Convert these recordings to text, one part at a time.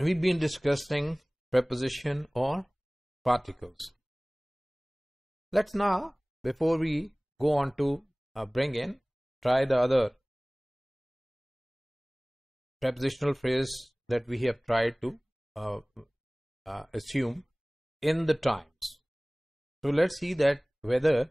we've been discussing preposition or particles. Let's now, before we go on to uh, bring in, try the other prepositional phrase that we have tried to uh, uh, assume in the times. So let's see that whether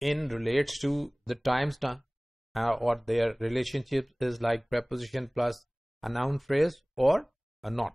in relates to the times uh, or their relationship is like preposition plus a noun phrase or a not.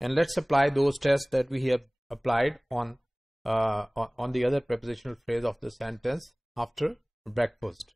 And let's apply those tests that we have applied on uh, on the other prepositional phrase of the sentence after breakfast.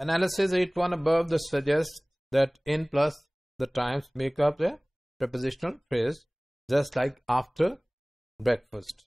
Analysis 8.1 above suggests that in plus the times make up a prepositional phrase just like after breakfast.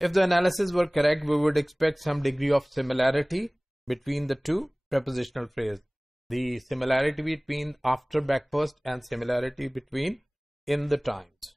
If the analysis were correct, we would expect some degree of similarity between the two prepositional phrases. The similarity between after breakfast and similarity between in the times.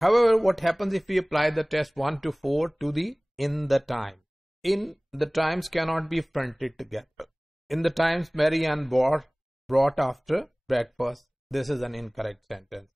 However, what happens if we apply the test 1 to 4 to the in the time? In the times cannot be fronted together. In the times, Mary Ann brought, brought after breakfast. This is an incorrect sentence.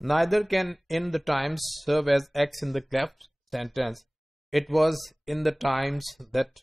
Neither can in the times serve as X in the cleft sentence. It was in the times that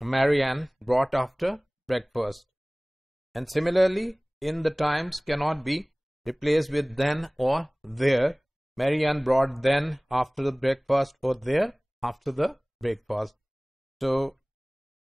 Mary Ann brought after breakfast. And similarly, in the times cannot be replaced with then or there. Mary Ann brought then after the breakfast or there after the breakfast. So,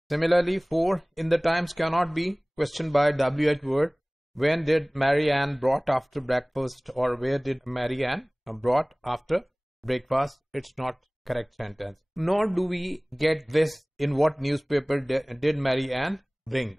similarly, for in the times cannot be questioned by WH word when did Mary Ann brought after breakfast or where did Mary Ann brought after breakfast? It's not correct sentence. Nor do we get this in what newspaper did Mary Ann bring.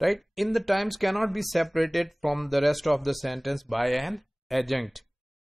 Right? In the times cannot be separated from the rest of the sentence by an adjunct.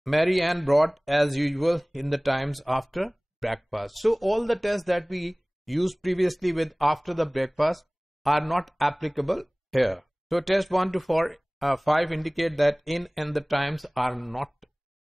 Mary Ann brought as usual in the times after breakfast. So all the tests that we used previously with after the breakfast are not applicable here. So test 1 to 4, uh, 5 indicate that in and the times are not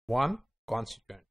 one constituent.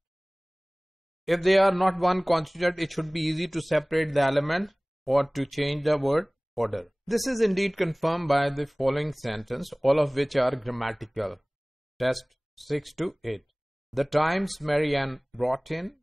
If they are not one constituent, it should be easy to separate the element or to change the word order. This is indeed confirmed by the following sentence, all of which are grammatical. Test 6 to 8. The Times Mary Ann brought in.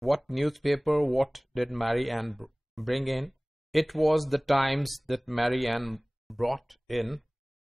What newspaper, what did Mary Ann bring in? It was the Times that Mary Ann brought in.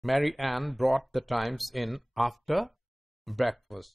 Mary Ann brought the Times in after breakfast.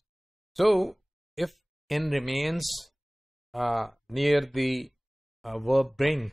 So, if in remains uh, near the uh, verb bring,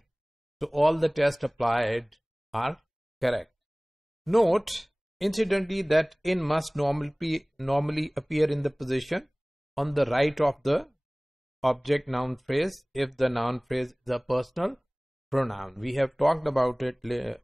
so all the tests applied are correct. Note, incidentally, that in must normally, normally appear in the position on the right of the object noun phrase if the noun phrase is a personal pronoun. We have talked about it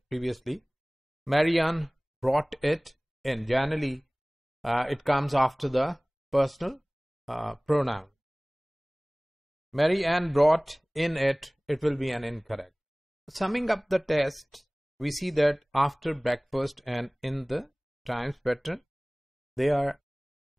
previously. Mary Ann brought it in. Generally, uh, it comes after the personal uh, pronoun. Mary Ann brought in it, it will be an incorrect. Summing up the test, we see that after breakfast and in the times pattern, they are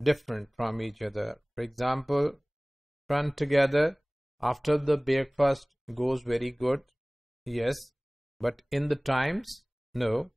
different from each other. For example, front together after the breakfast goes very good. Yes, but in the times, no.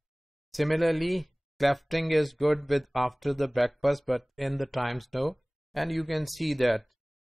Similarly, clefting is good with after the breakfast, but in the times no. And you can see that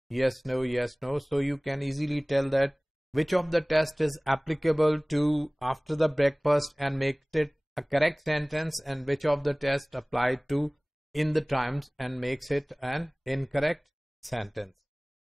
yes, no, yes, no. So you can easily tell that which of the test is applicable to after the breakfast and makes it a correct sentence and which of the test applied to in the times and makes it an incorrect sentence.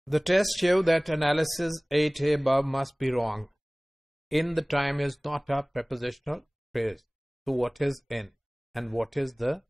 The tests show that analysis 8a above must be wrong. In the time is not a prepositional phrase to what is in and what is the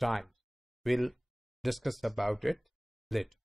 time. We'll discuss about it later.